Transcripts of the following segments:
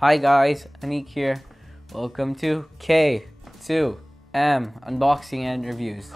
Hi guys, Aniq here. Welcome to K2M unboxing and reviews.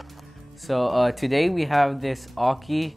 So uh, today we have this Aukey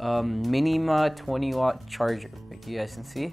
um, Minima 20 watt charger, like you guys can see.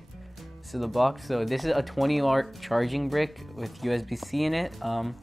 So the box, so this is a 20 watt charging brick with USB-C in it. Um,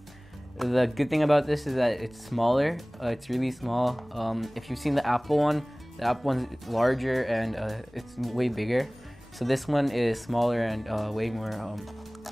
the good thing about this is that it's smaller. Uh, it's really small. Um, if you've seen the Apple one, the Apple one's larger and uh, it's way bigger. So this one is smaller and uh, way more um,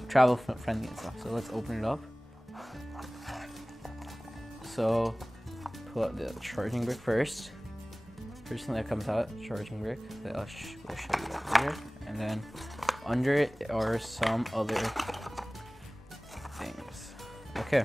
travel friendly and stuff. So let's open it up. So pull out the charging brick first. First thing that comes out, charging brick. I'll sh we'll show you that later. And then under it are some other things. Okay.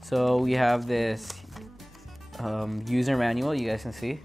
So we have this um, user manual you guys can see.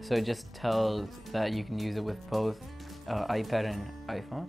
So it just tells that you can use it with both uh, iPad and iPhone.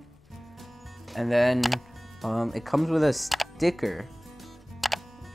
And then um, it comes with a sticker.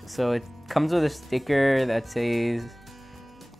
So it comes with a sticker that says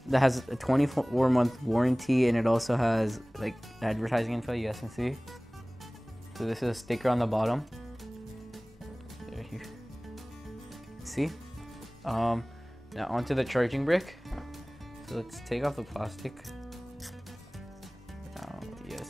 that has a 24 month warranty and it also has like advertising info you guys can see. So this is a sticker on the bottom. See. Um, now onto the charging brick. So let's take off the plastic.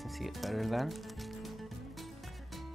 Can see it better then.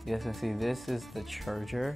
You guys can see this is the charger.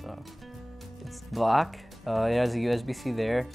So it's black. Uh, it has a USB-C there.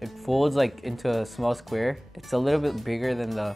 It folds like into a small square. It's a little bit bigger than the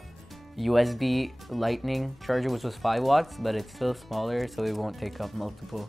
USB lightning charger which was 5 watts but it's still smaller so it won't take up multiple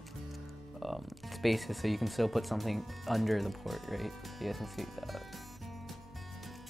um, spaces so you can still put something under the port, right? You guys can see that.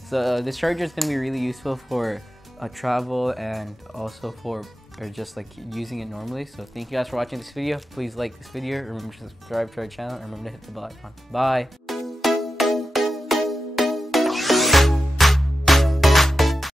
So uh, this charger is going to be really useful for uh, travel and also for or just like using it normally. So thank you guys for watching this video. Please like this video. Remember to subscribe to our channel and remember to hit the bell icon. Bye.